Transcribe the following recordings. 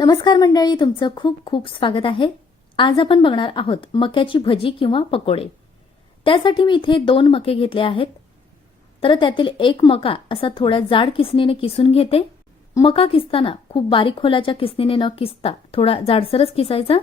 नमस्कार मंडळी तुमचं खूप खूप स्वागत आहे. आज आपण बघणार आहोत मक्याची भजी किंवा पकोडे. त्यासाठी मी इथे दोन मके घेतले आहेत. तर त्यातील एक मका असा थोड्या जाड किसणीने किसून घेते. मका किसताना खूप बारीक खोलाच्या किसणीने न किसता थोडा जाडसरच किसायचा.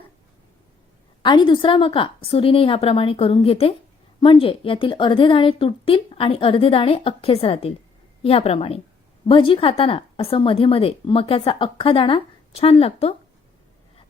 आणि दुसरा मका सुरीने ह्याप्रमाणे करून घेते. म्हणजे यातील अर्धे दाणे तुटतील आणि अर्धे दाणे अख्खेच राहतील ह्याप्रमाणे. भजी खाताना असं मध्ये मध्ये मक्याचा अख्खा दाणा छान लागतो.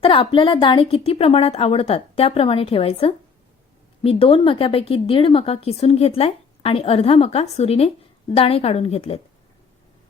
तर आपल्याला दाणे किती प्रमाणात आवडतात त्याप्रमाणे ठेवायचं. मी दोन मक्यापैकी दीड मका किसून घेतलाय आणि अर्धा मका सुरीने दाणे काढून घेतलेत.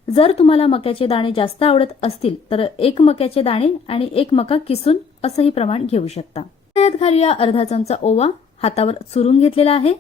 जर तुम्हाला मक्याचे दाणे जास्त आवडत असतील तर एक मक्याचे दाणे आणि एक मका किसून असंही प्रमाण घेऊ शकता. त्यात घालूया अर्धा चमचा ओवा हातावर चुरून घेतलेला आहे.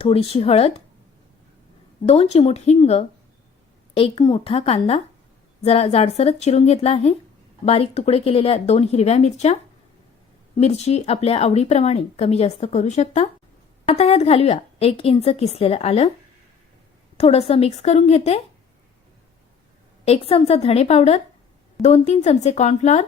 थोडीशी हळद दोन चिमूट हिंग एक मोठा कांदा जरा जाडसरच चिरून घेतला आहे. बारीक तुकडे केलेल्या दोन हिरव्या मिरच्या. मिरची आपल्या आवडीप्रमाणे कमी जास्त करू शकता. आता यात घालूया एक इंच किसलेलं आलं. थोडंसं मिक्स करून घेते. एक चमचा धणे पावडर. दोन तीन चमचे कॉर्नफ्लॉवर.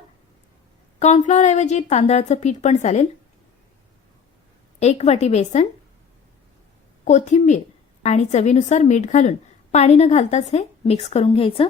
कॉर्नफ्लॉवरऐवजी तांदळाचं पीठ पण चालेल. एक वाटी बेसन. कोथिंबीर आणि चवीनुसार मीठ घालून पाणी न घालताच हे मिक्स करून घ्यायचं.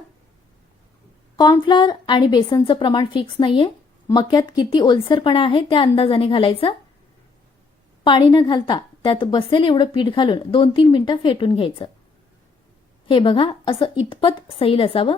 कॉर्नफ्लॉवर आणि बेसनचं प्रमाण फिक्स नाहीये. मक्यात किती ओलसरपणा आहे त्या अंदाजाने घालायचं. पाणी न घालता त्यात बसेल एवढं पीठ घालून दोन तीन मिनिटं फेटून घ्यायचं. हे बघा असं इतपत सैल असावं.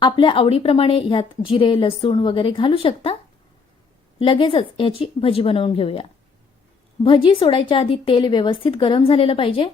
आपल्या आवडीप्रमाणे ह्यात जिरे लसूण वगैरे घालू शकता. लगेचच ह्याची भजी बनवून घेऊया. भजी सोडायच्या आधी तेल व्यवस्थित गरम झालेलं पाहिजे.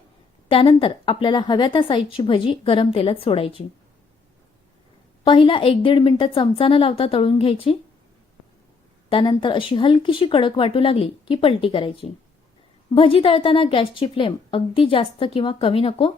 त्यानंतर आपल्याला हव्या त्या साईजची भजी गरम तेलात सोडायची. पहिला एक दीड मिनिटं चमचा न लावता तळून घ्यायची. त्यानंतर अशी हलकीशी कडक वाटू लागली की पलटी करायची. भजी तळताना गॅसची फ्लेम अगदी जास्त किंवा कमी नको.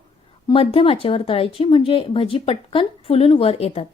मध्यम आचेवर तळायची म्हणजे भजी पटकन फुलून वर येतात.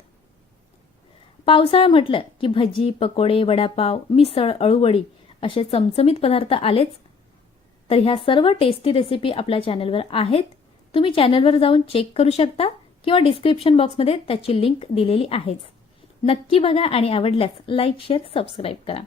पावसाळा म्हटलं की भजी पकोडे वडापाव मिसळ अळूवडी असे चमचमीत पदार्थ आलेच. तर ह्या सर्व टेस्टी रेसिपी आपल्या चॅनलवर आहेत. तुम्ही चॅनलवर जाऊन चेक करू शकता. किंवा डिस्क्रिप्शन बॉक्समध्ये त्याची लिंक दिलेली आहेच. नक्की बघा आणि आवडल्यास लाईक शेअर सबस्क्राईब करा.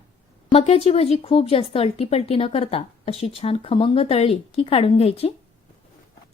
मक्याची भजी खूप जास्त अलटीपलटी न करता अशी छान खमंग तळली की काढून घ्यायची.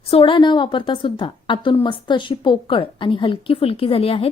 सोडा न वापरता सुद्धा आतून मस्त अशी पोकळ आणि हलकी फुलकी झाली आहेत.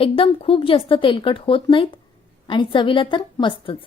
एकदम खूप जास्त तेलकट होत नाहीत आणि चवीला तर मस्तच.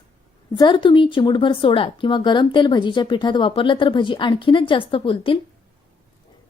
जर तुम्ही चिमुटभर सोडा किंवा गरम तेल भजीच्या पिठात वापरलं तर भजी आणखीनच जास्त फुलतील.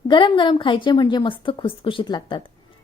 गरम गरम खायचे म्हणजे मस्त खुसखुशीत लागतात.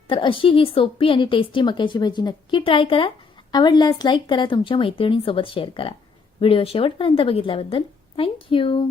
तर अशी ही सोपी आणि टेस्टी मक्याची भजी नक्की ट्राय करा. आवडल्यास लाईक करा तुमच्या मैत्रिणींसोबत शेअर करा. व्हिडिओ शेवटपर्यंत बघितल्याबद्दल थँक्यू